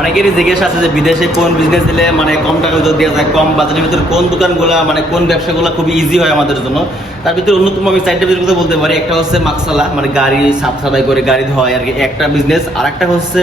অনেকেরই জিজ্ঞেস আছে যে বিদেশে কোন বিজনেস দিলে মানে কম টাকা ভিতর দেওয়া যায়, কম বাজারের ভিতরে কোন দোকানগুলো মানে কোন ব্যবসাগুলো খুবই ইজি হয় আমাদের জন্য। তার ভিতরে অন্যতম আমি চারটা বিজনেস কথা বলতে পারি। একটা হচ্ছে মাকসালা মানে গাড়ি সাফ সাফাই করে গাড়ি ধোয় আর কি, একটা বিজনেস আর একটা হচ্ছে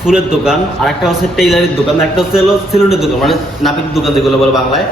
ফুলের দোকান আর একটা হচ্ছে টেইলারের দোকান একটা হচ্ছে হলো সেলুনের দোকান মানে নাপিত দোকান যেগুলো বলে বাংলায়।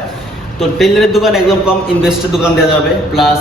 তো টেইলারের দোকান একদম কম ইনভেস্টের দোকান দেওয়া যাবে প্লাস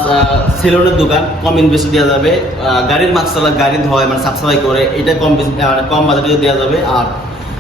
সেলুনের দোকান কম ইনভেস্টে দেওয়া যাবে। গাড়ির মাকসালা, গাড়ি ধোয় মানে সাফ সাফাই করে, এটা কম মানে কম বাজারে দেওয়া যাবে। আর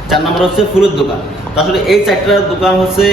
চার নম্বর হচ্ছে ফুলের দোকান। তো আসলে এই চারটা দোকান হচ্ছে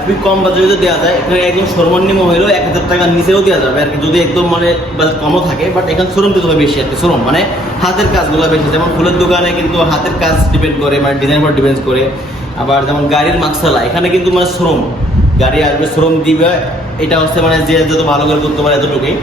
খুবই কম যদি দেওয়া যায়। এখানে একদম সর্বনিম্ন হলেও এক হাজার টাকার নিচেও দেওয়া যাবে আর কি, যদি একদম মানে বাজার কমও থাকে বাট এখানে শ্রম হবে বেশি আর কি শ্রম মানে হাতের কাজগুলো বেশি, যেমন ফুলের দোকানে কিন্তু হাতের কাজ ডিপেন্ড করে মানে ডিজাইনের উপর ডিপেন্ড করে। আবার যেমন গাড়ির মাকসালা, এখানে কিন্তু মানে শ্রম গাড়ি আসবে শ্রম দিবে, এটা হচ্ছে মানে যে যত ভালো করে করতে পারে এতটুকুই।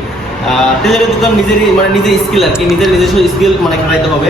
টেলারের দোকান নিজেরই মানে নিজের স্কিল আর কি, নিজের নিজস্ব স্কিল মানে খাটাইতে হবে।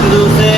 কিন্তু হচ্ছে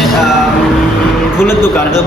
ফুলের দোকান, এটা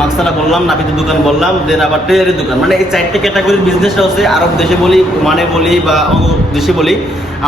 মাকসারা বললাম, নাপিতের দোকান বললাম দেন আবার টেলারের দোকান। মানে এই চারটে ক্যাটাগরির বিজনেসটা হচ্ছে আরব দেশে বলি মানে বলি বা অঙ্গ দেশে বলি,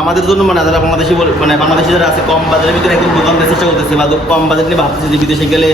আমাদের জন্য মানে যারা বাংলাদেশি বলি মানে বাংলাদেশি যারা আছে, কম বাজারের ভিতরে একদম দোকান দেওয়ার চেষ্টা করতেছে বা কম বাজার নিয়ে ভাবতেছে যে বিদেশে গেলে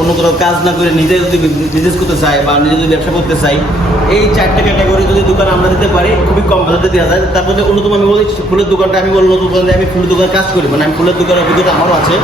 অন্য কোনো কাজ না করে নিজে যদি বিজনেস করতে চাই বা নিজে যদি ব্যবসা করতে চাই এই চারটে ক্যাটাগরি যদি দোকান আমরা দিতে পারি, খুবই কম বাজারে দেওয়া যায়। তারপরে অন্যতম আমি বলি ফুলের দোকানটা। আমি বলল দোকানে আমি ফুলের দোকানে কাজ করি। মানে আমি ফুলের দোকানের অভিজ্ঞতা আমারও আছে।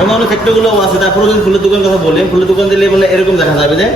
অন্যান্য সেক্টরগুলোও আছে। তারপরে যদি ফুলের দোকান কথা বলি, ফুলের দোকান দিলে মানে এরকম দেখা যাবে যে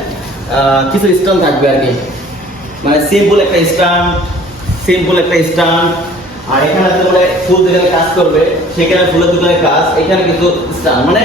কিছু স্ট্যান্ড থাকবে আর কি। মানে সিম্পল একটা স্ট্যান্ড সিম্পল একটা স্ট্যান্ড আর এখানে ফুল যেখানে কাজ করবে, সেখানে ফুলের দোকানে কাজ। এখানে কিন্তু মানে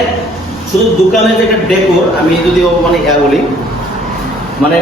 শুধু দোকানের একটা ডেকোর আমি যদি ও মানে ইয়া বলি মানে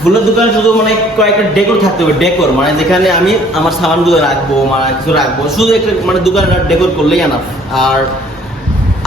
ফুলের দোকানে শুধু মানে কয়েকটা ডেকোর থাকতে হবে ডেকোর মানে যেখানে আমি আমার সামানগুলো রাখব মানে কিছু রাখব, শুধু একটা মানে দোকানে ডেকোর করলেই আনা আর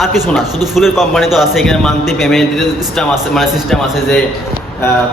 আর কিছু না, শুধু ফুলের কোম্পানি তো আছে, এখানে মান্থলি পেমেন্টের সিস্টেম আছে মানে সিস্টেম আছে যে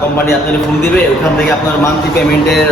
কোম্পানি আপনাকে ফুল দিবে, ওখান থেকে আপনার মান্থলি পেমেন্টের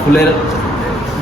ফুলের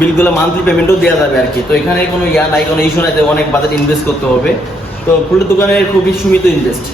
বিলগুলো মান্থলি পেমেন্টও দেওয়া যাবে আর কি। তো এখানে কোনো ইয়া নাই, কোনো ইস্যু নাই যে অনেক বাজেট ইনভেস্ট করতে হবে। তো ফুলের দোকানে খুবই সীমিত ইনভেস্ট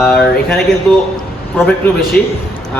আর এখানে কিন্তু প্রফিটও বেশি।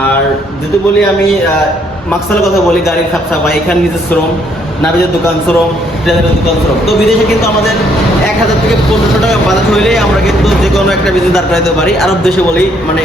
আর যদি বলি আমি মাকসালের কথা বলি, গাড়ির খাপ সাফাই এখানে নিজের শ্রম নাবিজের দোকান শ্রম ট্রেলারের দোকান শ্রম তো বিদেশে কিন্তু আমাদের এক হাজার থেকে পনেরোশো টাকা বাজেট হইলেই আমরা কিন্তু যে কোনো একটা বিজনেস দাঁড় করাইতে পারি। আরব দেশে বলি মানে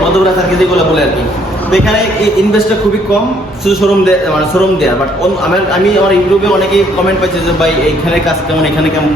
মধ্যপ্রাচ আর কি যেগুলো বলে আর কি। তো এখানে ইনভেস্টটা খুবই কম, শুধু শোরুম দেয় মানে শোরুম দেওয়ার বাট আমার, আমি আমার ইউটিউবে অনেকেই কমেন্ট পাইছে যে, ভাই, এইখানে কাজ কেমন? এখানে কেমন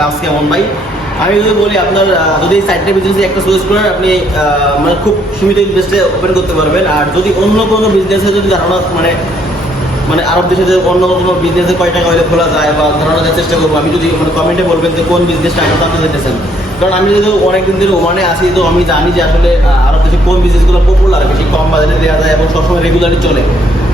কাজ কেমন ভাই? আমি যদি বলি আপনার যদি এই সাইডটা বিজনেস একটা চুজ করেন, আপনি মানে খুব সীমিত ইনভেস্টে ওপেন করতে পারবেন। আর যদি অন্য কোনো বিজনেসে যদি ধারণা মানে মানে আরব দেশে অন্য কোনো বিজনেসে কয় টাকা হলে খোলা যায় বা ধারণা দেওয়ার চেষ্টা করব, আমি যদি মানে কমেন্টে বলবেন যে কোন বিজনেসটা আগে জানতে চাইতেছেন কারণ আমি যদি অনেকদিন ধরে ওমানে আসি তো আমি জানি যে আসলে আরব দেশে কোন বিজনেসগুলো পপুলার বেশি কম বাজারে দেওয়া যায় এবং সবসময় রেগুলারই চলে।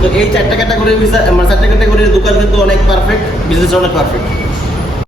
তো এই চারটা ক্যাটাগরির মানে চারটা ক্যাটাগরির দোকান কিন্তু অনেক পারফেক্ট বিজনেস অনেক পারফেক্ট